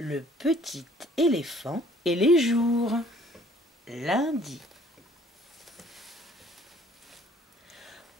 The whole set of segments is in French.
Le petit éléphant et les jours. Lundi.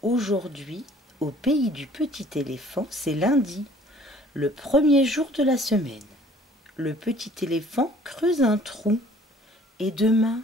Aujourd'hui, au pays du petit éléphant, c'est lundi, le premier jour de la semaine. Le petit éléphant creuse un trou. Et demain?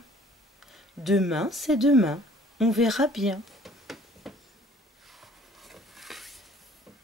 Demain, c'est demain. On verra bien.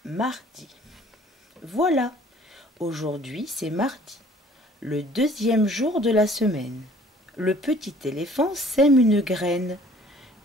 Mardi. Voilà. Aujourd'hui, c'est mardi, le deuxième jour de la semaine. Le petit éléphant sème une graine.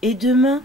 Et demain?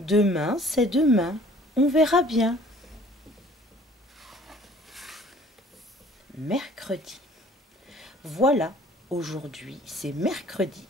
Demain, c'est demain. On verra bien. Mercredi. Voilà, aujourd'hui, c'est mercredi,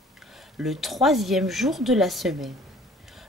le troisième jour de la semaine.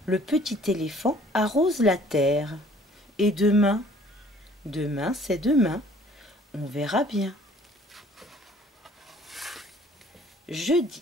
Le petit éléphant arrose la terre. Et demain? Demain, c'est demain. On verra bien. Jeudi.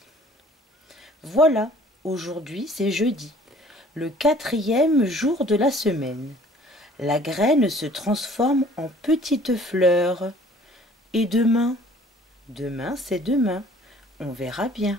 Voilà, aujourd'hui c'est jeudi, le quatrième jour de la semaine. La graine se transforme en petites fleurs. Et demain? Demain c'est demain. On verra bien.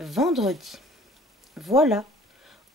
Vendredi. Voilà,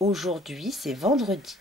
aujourd'hui c'est vendredi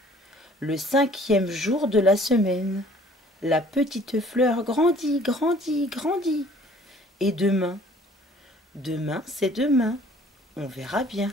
le cinquième jour de la semaine. La petite fleur grandit, grandit, grandit. Et demain Demain, c'est demain. On verra bien.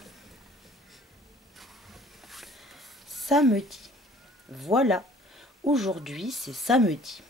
Samedi. Voilà. Aujourd'hui, c'est samedi.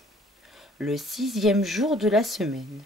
Le sixième jour de la semaine.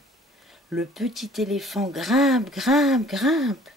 Le petit éléphant grimpe, grimpe, grimpe.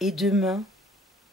Et demain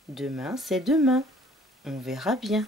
Demain, c'est demain. On verra bien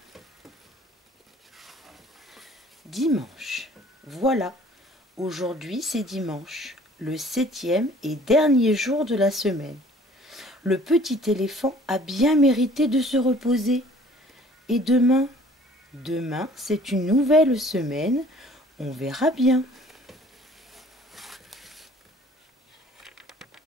dimanche. Voilà, aujourd'hui c'est dimanche, le septième et dernier jour de la semaine. Le petit éléphant a bien mérité de se reposer. Et demain Demain, c'est une nouvelle semaine, on verra bien.